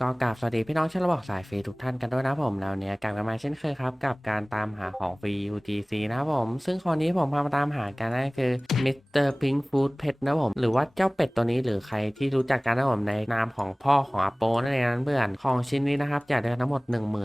ก็กราบสวัสดีพี่น้องชาวระบอกสายฟรีทุกท่านกันด้วยนะผมแล้วเนี่ยกลับกันมาเช่นเคยครับ กับการตามหาของฟรี UGC นะครับผม ซึ่งคราวนี้ผมพามาตามหากันนั่นคือ Mr. Pink Food Pet นะผม หรือว่าเจ้าเป็ดตัวนี้หรือใครที่รู้จักกันนะผมในนามของพ่อของอาโปนั่นเองนะเพื่อนของชิ้นนี้นะครับจะได้ทั้งหมด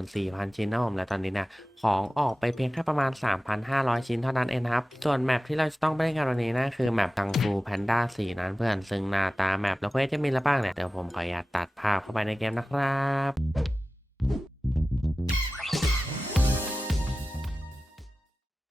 14,000 ชิ้นนะผมและตอนนี้เนี่ยของออกไปเพียงแค่ประมาณ 3,500 ชิ้นเท่านั้นเองนะครับ ส่วนแมปที่เราจะต้องไปเล่นกันวันนี้นะคือแมปกังฟูแพนด้า4นั้นเพื่อนซึ่งหน้าตาแมปแล้วเควสจะมีอะไรบ้างเนี่ย เดี๋ยวผมขออนุญาตตัดภาพเข้าไปในเกมนะครับ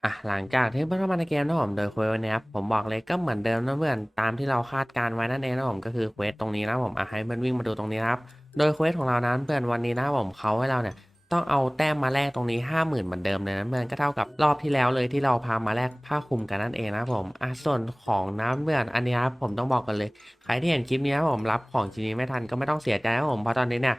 อะหลังจากที่เพิ่งเข้ามาในเกมนะผมโดยเควสวันนี้ครับผมบอกเลยก็เหมือนเดิมนะเพื่อนตามที่เราคาดการไว้นั่นเองนะผมก็คือเควสตรงนี้นะผมอะให้เพื่อนวิ่งมาดูตรงนี้ครับโดยเควสของเรานั้นเพื่อนวันนี้นะผมเขาให้เราเนี่ย ต้องเอาแต้มมาแลกตรงนี้ 50,000 เหมือนเดิมเลยนะเพื่อนก็เท่ากับรอบที่แล้วเลยที่เราพามาแลกผ้าคลุมกันนั่นเองนะผมอะส่วนของน้ำเพื่อนอันนี้ครับผมต้องบอกกันเลยใครที่เห็นคลิปนี้นะผมรับของชิ้นนี้ไม่ทันก็ไม่ต้องเสียใจนะผมเพราะตอนนี้เนี่ย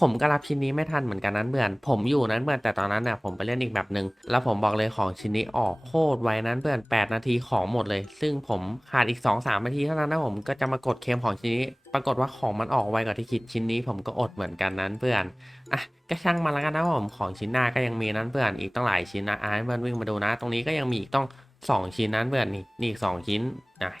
ผมก็รับชิ้นนี้ไม่ทันเหมือนกันนั้นเพื่อน ผมอยู่นั้นเพื่อนแต่ตอนนั้นเนี่ยผมไปเล่นอีกแบบหนึ่งแล้วผมบอกเลยของชิ้นนี้ออกโคตรไวนั้นเพื่อน 8 นาทีของหมดเลย ซึ่งผมขาดอีก 2-3 นาทีเท่านั้นนะผมก็จะมากดเคมของชิ้นนี้ ปรากฏว่าของมันออกไวกว่าที่คิดชิ้นนี้ผมก็อดเหมือนกันนั้นเพื่อนอะก็ช่างมาแล้วกันนะผมของชิ้นหน้าก็ยังมีนั้นเพื่อนอีกตั้งหลายชิ้นนะอะเพื่อนวิ่งมาดูนะ ตรงนี้ก็ยังมีอีกต้องสองชิ้นนั้นเพื่อนนี่นี่อีกสองชิ้นอะเ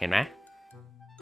ห็นไหม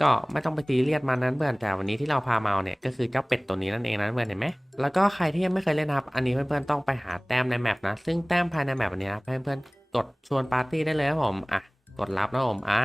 ก็ไม่ต้องไปตีเลียดมันนั้นเพื่อนแต่วันนี้ที่เราพามาเนี่ยก็คือเจ้าเป็ดตัวนี้นั่นเองนะเพื่อนเห็นไหมแล้วก็ใครที่ยังไม่เคยเล่นนะครับอันนี้เพื่อนๆต้องไปหาแต้มในแมปนะซึ่งแต้มภายในแมปอันนี้นะเพื่อนๆกดชวนปาร์ตี้ได้เลยครับผมอะ กดรับนะผมอ่า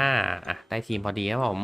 ได้ทีมพอดีครับผม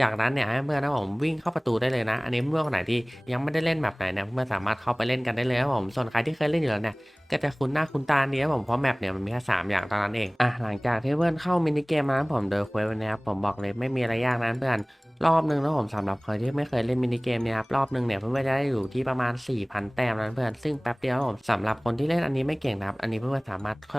จากนั้นเนี่ยให้เพื่อนนะผมวิ่งเข้าประตูได้เลยนะ อันนี้เพื่อนคนไหนที่ยังไม่ได้เล่นแบบไหนนะเพื่อนสามารถเข้าไปเล่นกันได้เลยครับผม ส่วนใครที่เคยเล่นอยู่แล้วเนี่ยก็จะคุ้นหน้าคุ้นตาดีครับผมเพราะแมปเนี่ยมันมีแค่สามอย่างเท่านั้นเองอะหลังจากที่เพื่อนเข้ามินิเกมมานะผมโดยเควสวันนี้ครับผมบอกเลยไม่มีอะไรยากนะเพื่อน รอบหนึ่งนะผมสำหรับใครที่ไม่เคยเล่นมินิเกมเนี่ยครับรอบหนึ่งเนี่ยเพื่อนๆจะได้อยู่ที่ประมาณ 4,000 แต้มนั้นเพื่อนซึ่งแป๊บเดียวครับผมสำหรับคนที่เล่นอันนี้ไม่เก่งนะครับอันนี้เพื่อนๆสามารถค่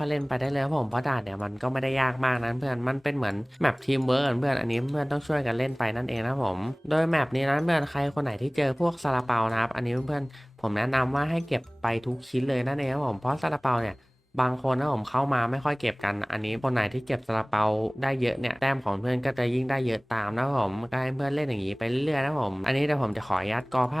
อยๆเล่นไปได้เลยครับผมเพราะด่านเนี่ยมันก็ไม่ได้ยากมากนั้นเพื่อนมันเป็นเหมือนแมปทีมเวิร์กเพื่อนอันนี้เพื่อนต้องช่วยกันเล่นไปนั่นเองนะผมโดยแมปนี้นะเพื่อนใครคนไหนที่เจอพวกซาลาเปานะครับอันนี้เพื่อนผมแนะนำว่าให้เก็บไปทุกชิ้นเลยนั่นเองครับผมเพราะซาลาเปาเนี่ย บางคนนะผมเข้ามาไม่ค่อยเก็บกัน อันนี้คนไหนที่เก็บซาลาเปาได้เยอะเนี่ยแต้มของเพื่อนก็จะยิ่งได้เยอะตามนะผมก็ให้เพื่อนเล่นอย่างนี้ไปเรื่อยๆนะผม อันนี้เดี๋ยวผมจะขออนุญาตกอผ้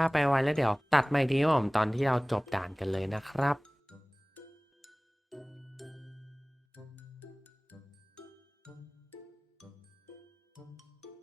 าไปไว้แล้วเดี๋ยว ตัดมาอีกทีนะผมตอนที่เราจบด่านกันเลยนะครับ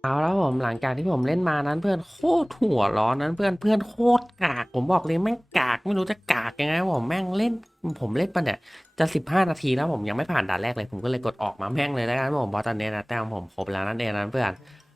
เอาแล้วผมหลังจากที่ผมเล่นมานั้นเพื่อนโคตรหัวร้อนนั้นเพื่อนเพื่อนโคตรกาก ผมบอกเลยแม่งกากไม่รู้จะกากยังไงผมแม่งเล่น ผมเล่นมาเนี่ยจะสิบห้านาทีแล้วผมยังไม่ผ่านด่านแรกเลย ผมก็เลยกดออกมาแม่งเลยแล้วกันผมเพราะตอนนี้นะแต้มผมครบแล้วนั่นเองนะเพื่อน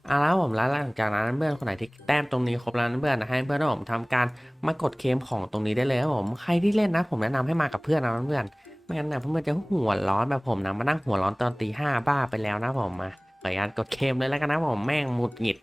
เอาแล้วผมแล้วหลังจากนั้นเพื่อนคนไหนที่แต้มตรงนี้ครบแล้วนะเพื่อนนะให้เพื่อนผมทำการมากดเคมของตรงนี้ได้เลยครับผมใครที่เล่นนะ ผมแนะนำให้มากับเพื่อนนะเพื่อนไม่งั้นนะเพื่อนจะหัวร้อนแบบผมนะมานั่งหัวร้อนตอนตีห้าบ้าไปแล้วนะผมมา ขออนุญาตกดเคมเลยแล้วกันนะผมแม่งหมุดหงิด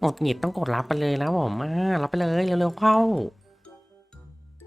หมดหงิดต้องกดรับไปเลยนะผมอ่ารับไปเลยเร็วๆเข้า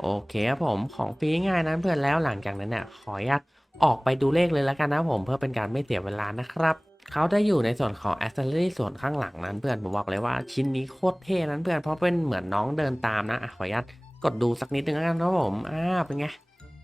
โอเคครับผมของฟรีง่ายนั้นเพื่อนแล้วหลังจากนั้นเนี่ยขออนุญาตออกไปดูเลขเลยแล้วกันนะผมเพื่อเป็นการไม่เสียเวลานะครับเขาได้อยู่ในส่วนของ a c c e l e r y ส่วนข้างหลังนั้นเพื่อนผมบอกเลยว่าชิ้นนี้โคตรเท่นั้นเพื่อนเพราะเป็นเหมือนน้องเดินตามนะอะขออนุญาตกดดูสักนิดนึงแล้วกันนะผมอ่าเป็นไง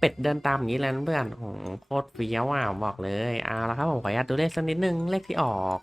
เป็ดเดินตามอย่างนี้แล้วเพื่อนโอ้โคตรเฟี้ยวอะบอกเลยเอาละครับผมขออนุญาตดูเลขสักนิดนึงเลขที่ออก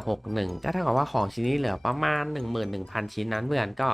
2961 ก็เท่ากับว่าของชิ้นนี้เหลือประมาณ 11,000 ชิ้นนั้นเพื่อนก็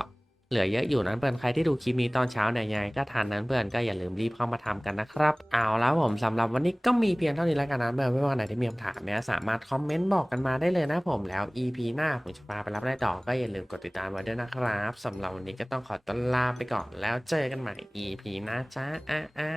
เหลือเยอะอยู่นั้นเพื่อนใครที่ดูคลิปนี้ตอนเช้าเนี่ยยังไงก็ทันนั้นเพื่อนก็อย่าลืมรีบเข้ามาทำกันนะครับเอาแล้วผมสำหรับวันนี้ก็มีเพียงเท่านี้แล้วกันนะเพื่อนไม่ว่าไหนที่มีคำถามเนี่ยสามารถคอมเมนต์บอกกันมาได้เลยนะผมแล้ว EP หน้าผมจะพาไปรับได้ต่อก็อย่าลืมกดติดตามไว้ด้วยนะครับสำหรับวันนี้ก็ต้องขอต้นลาไปก่อนแล้วเจอกันใหม่ EP หน้าจ้าอ่าอ่า